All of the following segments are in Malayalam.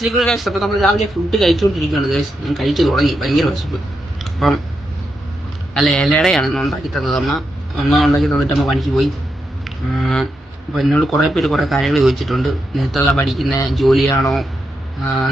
സീക്രട്ട് ഗൈസ് അപ്പോൾ നമ്മൾ രാവിലെ ഫുഡ് കഴിച്ചുകൊണ്ടിരിക്കുകയാണ് ഗൈസ് ഞാൻ കഴിച്ചു തുടങ്ങി. ഭയങ്കര വിശപ്പ്. അപ്പം അല്ല ഇലയുടെയാണ് ഇന്ന് ഉണ്ടാക്കി തന്നത് അമ്മ. അമ്മ ഉണ്ടാക്കി തന്നിട്ട് അമ്മ പണിക്ക് പോയി. അപ്പോൾ എന്നോട് കുറേ പേര് കുറേ കാര്യങ്ങൾ ചോദിച്ചിട്ടുണ്ട്. നേരത്തെ പഠിക്കുന്ന ജോലിയാണോ?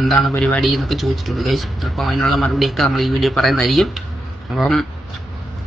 എന്താണ് പരിപാടി എന്നൊക്കെ ചോദിച്ചിട്ടുണ്ട്. ഗൈസ് അപ്പോൾ അതിനുള്ള മറുപടിയൊക്കെ നമ്മൾ ഈ വീഡിയോ പറയുന്നതായിരിക്കും. അപ്പം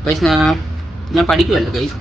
ഗൈസ് ഞാൻ പഠിക്കുമല്ലോ ഗൈസ്.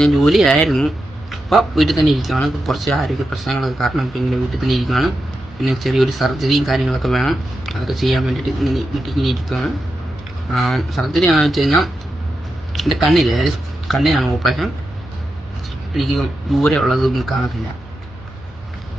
ഞാൻ ജോലിയായിരുന്നു. അപ്പോൾ വീട്ടിൽ തന്നെ ഇരിക്കുകയാണ് കുറച്ച് ആരോഗ്യ പ്രശ്നങ്ങളൊക്കെ കാരണം പിന്നെ വീട്ടിൽ തന്നെ ഇരിക്കുകയാണ് പിന്നെ ചെറിയൊരു സർജറിയും കാര്യങ്ങളൊക്കെ വേണം. അതൊക്കെ ചെയ്യാൻ വേണ്ടിയിട്ട് ഇങ്ങനെ ഇങ്ങനെ ഇരിക്കുകയാണ് സർജറി ആണെന്ന് വെച്ച് കഴിഞ്ഞാൽ എന്റെ കണ്ണില്ലേ? കണ്ണിനാണ് ഓപ്പറേഷൻ. എനിക്ക് ദൂരെ ഉള്ളതൊന്നും കാണത്തില്ല.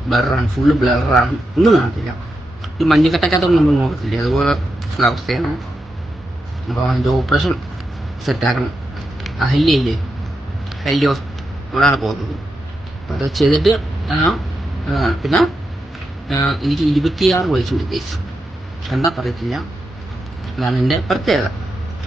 ബ്ലറാണ് ഫുള്ള് ബ്ലറാണ് ഒന്നും കാണത്തില്ല. ഈ മഞ്ഞക്കട്ടക്കകത്തൊന്നും നമ്മൾ നോക്കത്തില്ല? അതുപോലെ അവസ്ഥയാണ്. അപ്പോൾ അതിന്റെ ഓപ്പറേഷൻ സെറ്റാക്കണം. അഹല്യ ഹോസ്- അവിടെയാണ് പോകുന്നത്. അപ്പോൾ അത് ചെയ്തിട്ട് പിന്നെ എനിക്ക് ഇരുപത്തിയാറ് വയസ്സുണ്ട് കേസ് എന്താ പറയത്തില്ല. അതാണ് എന്റെ പ്രത്യേകത.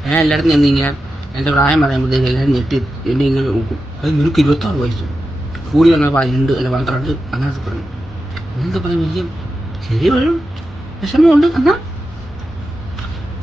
ഞാൻ എല്ലായിടത്തും നിന്ന് ഇങ്ങനെ എന്റെ പ്രായം പറയുമ്പോഴത്തേക്ക് എല്ലാവരും ഞെട്ടി എന്നെ ഇങ്ങനെ നോക്കും. അത് നിനക്ക് ഇരുപത്താറ് വയസ്സ്. കൂടി വന്നാൽ പതിനെണ്ട് അല്ല പന്ത്രണ്ട് അങ്ങനത്തെ പറഞ്ഞു എന്താ പറയുമ്പോൾ എനിക്ക് ശരി വരും വിഷമമുണ്ട്. എന്നാൽ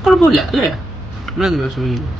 കുഴപ്പമില്ല അല്ലേ? നമ്മളെന്ത് വിഷമിക്കുന്നു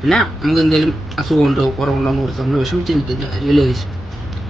പിന്നെ നമുക്ക് എന്തെങ്കിലും അസുഖമുണ്ടോ കുറവുണ്ടോ എന്ന് ഓർത്ത് നമ്മൾ വിഷമിച്ചിട്ടില്ല കാര്യമില്ല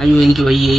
അയ്യോ എനിക്ക് വയ്യേ.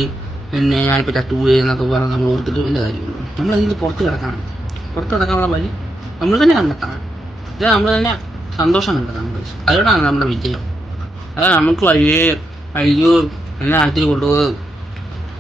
പിന്നെ ഞാനിപ്പോൾ ചത്തുപോയി എന്നൊക്കെ പറഞ്ഞ് നമ്മൾ ഓർത്തിട്ട് വലിയ കാര്യമുള്ളൂ നമ്മൾ അതിൽ പുറത്ത് കിടക്കണം. പുറത്ത് കിടക്കാനുള്ള വഴി നമ്മൾ തന്നെ കണ്ടെത്തണം. ഇത് നമ്മൾ തന്നെ സന്തോഷം കണ്ടെത്തണം അതുകൊണ്ടാണ് നമ്മുടെ വിജയം. അതാണ് നമുക്ക് വഴിയേ അഴിയോ എന്നെ ആഴ്ച കൊണ്ടുപോകും.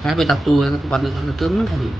ഞാനിപ്പോൾ ടത്തു എന്നൊക്കെ പറഞ്ഞ് കണ്ടിട്ട് ഒന്നും കാര്യമില്ല.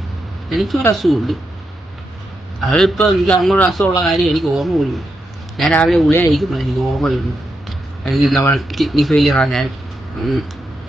എനിക്കൊരു അസുഖമുണ്ട്. അതിപ്പോൾ എനിക്ക് അങ്ങോട്ട് അസുഖമുള്ള കാര്യം എനിക്ക് ഓർമ്മ പോലും ഞാൻ രാവിലെ ഉള്ളിയായിരിക്കും എനിക്ക് ഓർമ്മ വരുന്നു എനിക്ക് കിഡ്നി ഫെയിലിയറാണ് ഞാൻ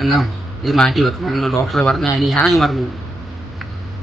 എന്നാ ഇത് മാറ്റി വെക്കണം എന്ന് ഡോക്ടറെ അതിന് ഞാൻ പറഞ്ഞു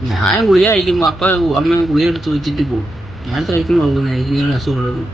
ഞാൻ ഗുളിക കഴിക്കുമ്പോൾ അപ്പോൾ അമ്മ ഗുളിക എടുത്ത് വെച്ചിട്ട് പോകും ഞാൻ കഴിക്കുമ്പോൾ നോക്കുന്നത് അസുഖമുള്ളത്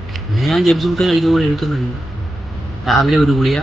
ഞാൻ ജംസൂത്ത മുട്ട കഴിക്കുമ്പോൾ എടുക്കുന്നുണ്ട്. രാവിലെ ഒരു ഗുളിക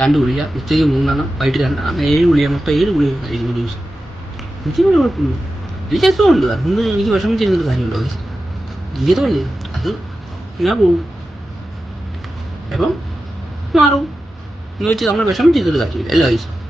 രണ്ട് ഗുളിക ഉച്ചയ്ക്ക് മൂന്നെണ്ണം വൈകിട്ട് രണ്ടെണ്ണം ഏഴ് ഗുളിക മൊത്തം ഏഴ് ഗുളിക കഴിക്കും ദിവസം. എനിക്ക് വലിയ കുഴപ്പമില്ല എനിക്ക് അസുഖമുണ്ട്. അന്ന് എനിക്ക് വിഷമിച്ചിരുന്നൊരു കാര്യമുണ്ടോ? ജീവിതമല്ലേ? അത് ഞാൻ പോകും. അപ്പം മാറും. എന്ന് വെച്ച് നമ്മൾ വിഷമം ചെയ്തൊരു കാര്യമില്ല. എല്ലാ ദിവസവും.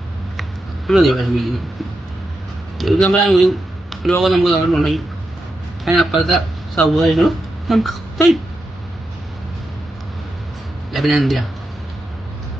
വിഷമിക്കുന്നു ഇത് നമ്മളെ ഒരു ലോകം നമുക്ക് തന്നിട്ടുണ്ടെങ്കിൽ അതിനപ്പുറത്തെ സൗകര്യങ്ങളും നമുക്ക് തരും. പിന്നെ എന്തിനാ?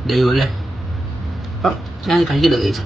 ദൈവം അല്ലേ? അപ്പം ഞാൻ കഴിക്കില്ല കഴിച്ചു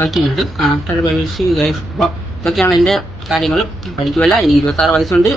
കഴിക്കുന്നുണ്ട് കണക്ടർ പൈസ കഴിച്ചു അപ്പം ഇതൊക്കെയാണ് എന്റെ കാര്യങ്ങൾ. പഠിക്കുമല്ല എനിക്ക് ഇരുപത്താറ് വയസ്സുണ്ട്.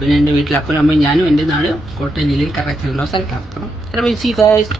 പിന്നെ എന്റെ വീട്ടിൽ അപ്പനും അമ്മയും ഞാനും എന്റെ നാട് കോട്ടയം ജില്ലയിൽ കറക്റ്റ് സ്ഥലത്താണ്. അപ്പം പൈസ ഗൈസ്